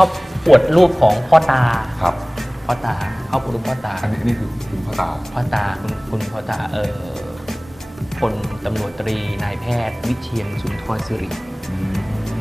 อบอวดรูปของพ่อตาครับ พ่อตาเขาอวดรูปพ่อตาอันนี้นี่คือคุณพ่อตา พ่อตาคุณคุณพ่อตาเออพลตำรวจตรีนายแพทย์ วิเชียนสุนทรสิริอืม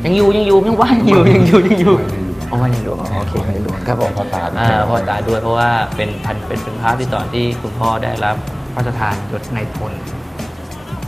ยังอยู่ยังอยู่ยังว่างอยู่ยังอยู่ยังอยู่ไม่ได้อยู่อ๋อยังอยู่อ๋อโอเคยังอยู่ครับผมพ่อตาด้วย อ่าพ่อตาด้วยเพราะว่าเป็นพันเป็นเป็นภาพที่ตอนที่คุณพ่อได้รับพระราชทานยศนายพล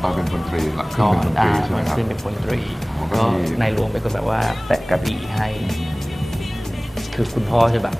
ตอนเป็นพลตรีละก็ขึ้นเป็นพลตอ่ารีใช่ไหมครับ ขึ้นเป็นพลตรีอ๋อก็ก็มี นายหลวงเป็นคนแบบว่าแตะกระบี่ให้ คือคุณพ่อจะแบบ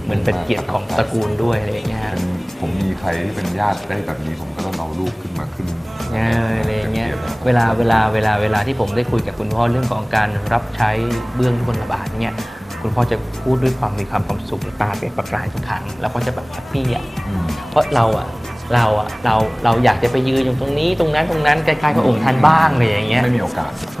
เหมือนเป็นเกียรติของตระกูลด้วยอะไรอย่างเงี้ยฮะเป็นผมมีใครที่เป็นญาติได้แบบนี้ผมก็ต้องเอาลูกขึ้นมาขึ้นเอออะไรอย่างเงี้ยป็นกีรติเวลาเวลาเวลาเวลาที่ผมได้คุยกับคุณพ่อเรื่องของการรับใช้เบื้องบนระบาดเนี่ยคุณพ่อจะพูดด้วยความมีความความสุขตาเป็นประกายทุกครั้งแล้วก็จะแบบแฮปปี้อะอืมเพราะเราอะเราอะเราเราอยากจะไปยืนอยู่ตรงนี้ตรงนั้นตรงนั้นใกล้ๆพระองค์ท่านบ้างอะไรอย่างเงี้ยไม่มีโอกาสไ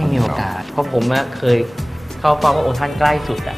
ม่มีโอกาส เพราะผมอะเคยเข้าเฝ้าพระองค์ท่านใกล้สุดอะ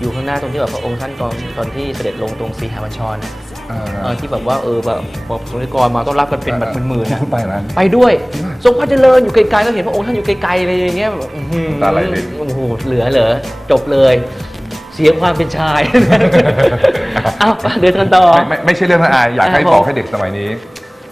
อยู่ข้างหน้าตรงที่แบบพระองค์ท่านตอนตอนที่เสด็จลงตรงสีหาบัญชรอะเออ เออที่แบบว่าเออแบบบอกสงฆ์กรมาต้อนรับกันเป็นแบบหมื่นๆอะคุณไปนะไปด้วยจริงปะทรงพระเจริญอยู่ไกลๆก็เห็นพระองค์ท่านอยู่ไกลๆอะไรอย่างเงี้ยแบบอื้อหือตาไหลเลย โอ้โหเหลือเหรอจบเลย เสียความเป็นชายเอ้าเดินกันต่อ ไม่ไม่ไม่ใช่เรื่องน่าอายอยากให้ครับผม บอกให้เด็กสมัยนี้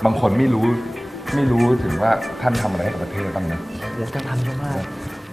บางคนไม่รู้ไม่รู้ถึงว่าท่านทำอะไรให้กับประเทศบ้างนะ โอ้โหท่านทำเยอะมาก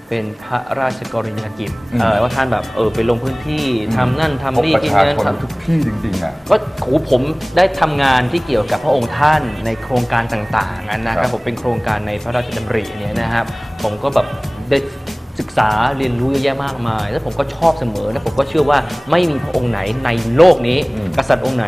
เป็นพระราชกรณียกิจอืม เออว่าท่านแบบเออไปลงพื้นที่ทำนั่นพบทำนี่ประกินชานั่นชนทำ ทุกที่จริงๆอะ ก็โหผมได้ทำงานที่เกี่ยวกับพระองค์ท่านในโครงการต่างๆนั้นนะคครัรับบผมเป็นโครงการในพระราชดำริอันเนี้ยนะครับ ผมก็แบบได้ศึกษาเรียนรู้เยอะแยะมากมาย แล้วผมก็ชอบเสมอและผมก็เชื่อว่าไม่มีพระองค์ไหนในโลกนี้ อืม กษัตริย์องค์ไหน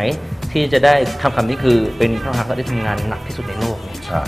ที่จะได้คำคำนี้คือเป็นพระมหากษัตริย์ที่ทำงานหนักที่สุดในโลกเนี่ยใช่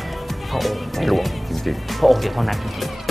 พระองค์ในหลวงจริง พระองค์เดียวเท่านั้นจริงๆ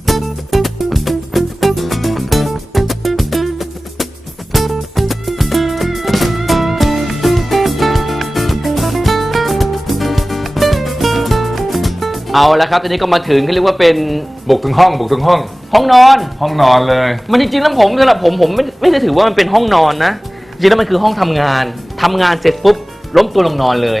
เอาละครับตอนนี้ก็มาถึงเขาเรียกว่าเป็นๆบุกถึงห้องบุกถึงห้อง ห้องนอน ห้องนอนเลย มันจริงๆแล้วผมสำหรับผมผมไม่ไม่ได้ถือว่ามันเป็นห้องนอนนะจริงๆแล้วมันคือห้องทำงานทำงานเสร็จปุ๊บล้มตัวลงนอนเลย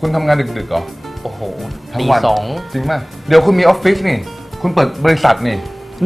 คุณทำงานดึกๆเหรอโอ้โหทั้งตีวันสองจริงไหมเดี๋ยวคุณมีออฟฟิศนี่ คุณเปิดบริษัทนี่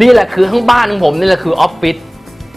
นี่แหละคือข้างบ้านของผมนี่แหละคือออฟฟิศ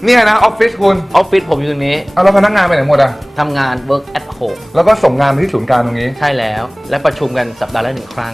เนี่ยนะออฟฟิศคุณออฟฟิศผมอยู่ตรงนี้เอาแล้วพนักงานไปไหนหมดอะทำงาน work at home แล้วก็ส่งงานไปที่ศูนย์กลางตรงนี้ ใช่แล้ว และประชุมกันสัปดาห์ละหนึ่งครั้ง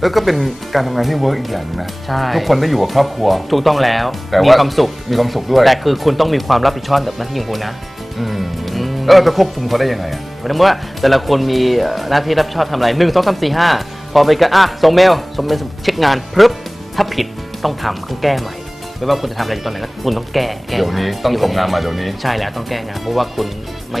แล้วก็เป็นการทำงานที่เวิร์กอีกอย่างหนึงนะใช่ ทุกคนได้อยู่กับครอบครัว ถูกต้องแล้วแต่มีว่าความสุข มีความสุขด้วยแต่คือคุณต้องมีความรับผิดชอบแบบหน้าที่ของคุณนะ อืมอืม แล้วเราจะควบคุมเขาได้ยังไงอะหมายถึงว่าแต่ละคนมีเอ่อหน้าที่รับผิดชอบทำอะไรหนึ่งสองสามสี่ห้าพอไปก็อะส่งเมลส่งเมลเช็คงานพรึบถ้าผิดต้องทำต้องแก้ใหม่ ไม่ว่าคุณจะทำอะไรอยู่ตอนไหนก็คุณต้องแก้แก้เดี๋ยวนี้ต้องส่งงานมาเดี๋ยวนี้ ใช่แล้วต้องแก้งานเพราะว่าคุณไม่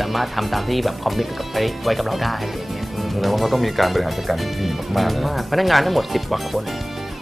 สามารถทำตามที่แบบคอมมิตกับไว้ไว้กับเราได้อะไรอย่างเงี้ยอืม แสดงว่าเขาต้องมีการบริหารจัดการที่ดีมากๆเลยมากพนักงานทั้งหมด 10 กว่าคน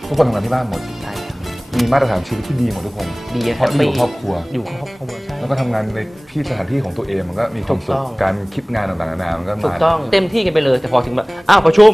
ทุกคนทำงานที่บ้านหมด ใช่แล้วมีมาตรฐานชีวิตที่ดีหมดทุกคนดีเพราะอยู่กับครอบครัว อยู่กับครอบครัวใช่แล้วก็ทำงานในที่สถานที่ของตัวเองมันก็มีความสุถูขกต้องการคิดงานต่างๆนานามันก็ถูกมาต้องเต็มที่กันไปเลย แต่พอถึงแบบอ้าวประชุม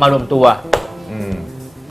มารวมตัว อืม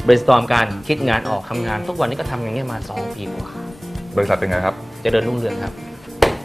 brainstorm การคิดงานออกทำงาน ทุกวันนี้ก็ทำอย่างเงี้ยมา 2 ปีกว่าบริษัทเป็นไงครับ เจะเดินรุ่งเรืองครับ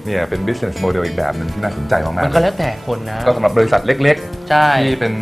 เนี่ยเป็น business model อีกแบบหนึ่งที่น่าสนใจมากมันก็แล้วแต่คนนะๆก็สำหรับบริษัทเล็กใช่ๆที่เป็น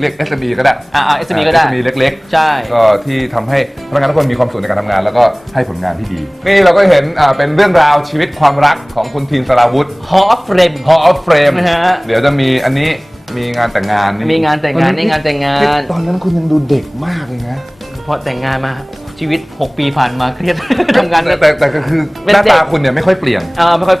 เรียก SME ก็ได้อ่าอ่า SME ก็ได้ SME เล็กใช่ๆก็ที่ทำให้พนักงานทุกคนมีความสุขในการทำงาน แล้วก็ให้ผลงานที่ดี นี่เราก็เห็นอ่าเป็นเรื่องราวชีวิตความรักของคุณทีนสราวุธ Hall of Fame Hall of Frame นะฮะ เดี๋ยวจะมีอันนี้มีงานแต่งงานมีงานแต่งงานนี่งานแต่งงาน ตอนนั้นคุณยังดูเด็กมากเลยนะ พอแต่งงานมา ชีวิต 6 ปีผ่านมาเครียด ทำงานแต่แต่แต่ก็คือเป็นหน้าเด็ก ตาคุณเนี่ยไม่ค่อยเปลี่ยนอ่าไม่ค่อยเ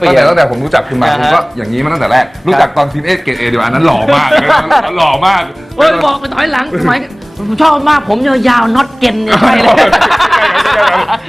ปลี่ตั้ยงนแต่ตั้งแต่ผมรู้จักคุณมาอ่าฮะคุณก็อย่างนี้มาตั้งแต่แรก รู้จักตอนทีมเอสเกตเอเดียวอันนั้นหล่อมาก หล่อมากเฮ้ยบอกไปถอยหลังสมัยผมชอบมากผมยาวๆน็อตเกนเนี่ยไปเลย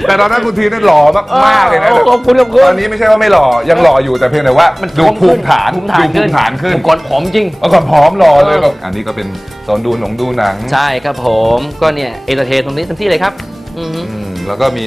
แต่ตอนนั้นคุณทีมเนี่ยหล่อมากๆเลยนะโอ้ขอบคุณขอบคุณ ตอนนี้ไม่ใช่ว่าไม่หล่อยังหล่ออยู่แต่เพียงแต่ว่าดูภูมิฐานภูมิฐานดูภูมิฐานขึ้นผมก่อนผอมจริง เมื่อก่อนพร้อมหล่อเลยเออแบบอันนี้ก็เป็นโซนดูหนงดูหนัง ใช่ครับผมก็เนี่ยเอเตอร์เทนตรงนี้เต็มที่เลยครับ อือฮึอืมแล้วก็มี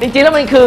จริงๆแล้วมันคือ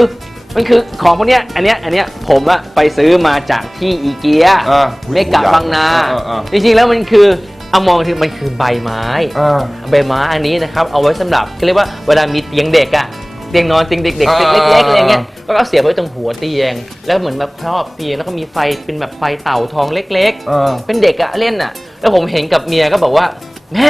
มันคือของพวกเนี้ยอันเนี้ยอันเนี้ยผมอะไปซื้อมาจากที่อีเกียอ่าเมกะบางนาเออเออจริงๆแล้วมันคือเอามองถึงมันคือใบไม้ อ่า ใบไม้อันนี้นะครับเอาไว้สำหรับเขาเรียกว่าเวลามีเตียงเด็กอะเตียงนอนเตียงเด็กๆเตียงอ่าเล็กๆอะไรเงี้ยแล้วก็เอาเสียบไว้ตรงหัวเตียง แล้วเหมือนแบบครอบเตียงแล้วก็มีไฟเป็นแบบไฟเต่าทองเล็กเออๆเป็นเด็กอะเล่นอะแล้วผมเห็นกับเมียก็บอกว่า แม่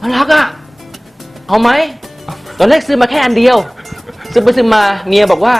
น่ารักอะเอาไหม ตอนแรกซื้อมาแค่อันเดียว ซื้อไปซื้อมาเมียบอกว่า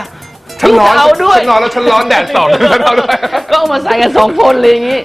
ฉันร้อนเอาด้วย ฉันร้อนแล้วฉันร้อนแดดส่องฉันเอาด้วย ก็เอามาใส่กันสองคนเลยอย่างงี้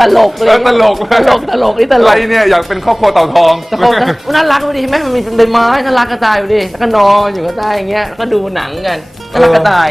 ตลกเลยเออตลก ตลกตลกนี่ตลอะไรกเนี่ยอยากเป็นครอบครัวเต่าทอง ตลกนะน่ารักดูดิเห็นไหมมันมีเป็นใบไม้น่ารักกระจายดูดิแล้วก็นอนอยู่กระจายอย่างเงี้ยแล้วก็ดูหนังกันน่ารักกระจาย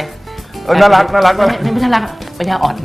เออน่ารักน่ารักน่ารัก ไม่ไม่น่ารักอะปัญญาอ่อน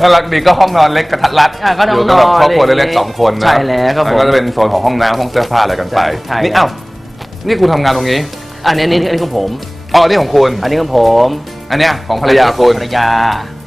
น่ารักดีก็ห้องนอนเล็กกระทัดรัดอะก็นอนอยู่กับแบบครอบครัวอะไรอย่างงี้เล็กๆสองคนนะใช่แล้วครับผมก็จะเป็นโซนของห้องน้ำห้องเสื้อผ้าอะไรกันไป ใช่นี่เอ้านี่คุณทำงานตรงนี้อันนี้อันนี้อันนี้ของผม อ๋อนี่ของคุณ อันนี้ของผมอันเนี้ยของภรรยาคุณภรรยา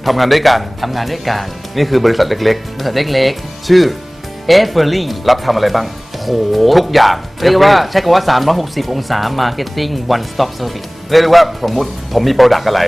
ทำงานด้วยกัน ทำงานด้วยกันนี่คือบริษัทเล็กบริษัทเล็กๆชื่อๆเอฟเฟอรี่รับทำอะไรบ้าง โอ้โหทุกอย่างเรียกว่าใช้คำว่า 360 องศา Marketing One Stop Service เรียกได้ว่าสมมุติผมมีโปรดักต์อะไร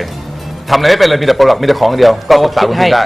ทำอะไรไม่เป็นเลยมีแต่โปรดักต์มีแต่ของอย่างเดียว ก็ปรึกษาคุณทีได้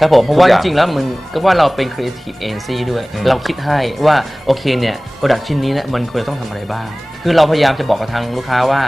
ครับผมเพราะว่าทุกอย่างจริงๆแล้วมันก็ว่าเราเป็น Creative Agency ด้วยอืมเราคิดให้ว่าโอเคเนี่ยโปรดักชิ้นนี้เนี่ยมันควรจะต้องทำอะไรบ้าง คือเราพยายามจะบอกกับทางลูกค้าว่า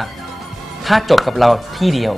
ถ้าจบกับเราที่เดียว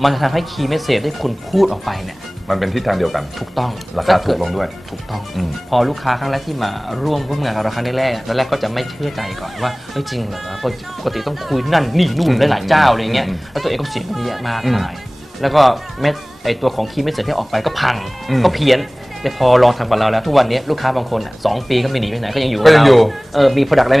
มันจะทำให้ Key Message ที่คุณพูดออกไปเนี่ยมันเป็นทิศทางเดียวกัน ถูกต้องราคาถูกลงด้วย ถูกต้อง อืม พอลูกค้าครั้งแรกที่มาร่วมร่วมงานกับเราครั้งแรกๆตอนแรกก็จะไม่เชื่อใจก่อนว่าเฮ้ยจริงเหรอปกติปกติต้องคุยนั่นนี่นู่นอืมหลายๆเจ้าอะไรเงี้ยอืมแล้วตัวเองก็เสียเงินเยอะมากอืมมายแล้วก็เม็ดไอตัวของคีย์เมสเซจที่ออกไปก็พังอืมก็เพี้ยน แต่พอลองทำกับเราแล้วทุกวันนี้ลูกค้าบางคนอะสองปีก็ไม่หนีไปไหนก็ยังอยู่ก็ยังอยู่ เออมีผลิตอะไรใ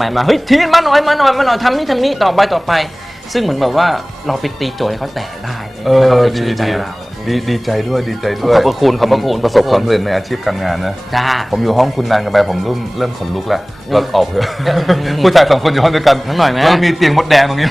หม่ๆมาเฮ้ยทีนมาหน่อยมาหน่อยมาหน่อยทำนี่ทำนี่ต่อไปต่อไป ซึ่งเหมือนแบบว่าเราไปตีโจทย์ให้เขาแตะได้เลยเอแล้วเขาอจะดีเชื่อใจดีเราดีดีใจด้วยดีใจด้วยขอบพระคุณขอบพระคุณประสบความสำเร็จในอาชีพการงานนะจ้าผมอยู่ห้องคุณนานกันไปผมเริ่มเริ่มขนลุกแล้วอืมเราออกเถอะอืมผู้ชายสองคนอยู่ห้องเดียวกันงั้นหน่อยไหมแล้วมีเตียงมดแดงตรงนี้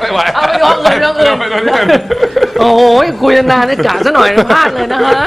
ไม่ไหวเอาไปห้องอื่นห้องอื่นไปห้องอื่นโอ้โหคุยนานๆเนี่ยกะซะหน่อยนะพลาดเลยนะฮะ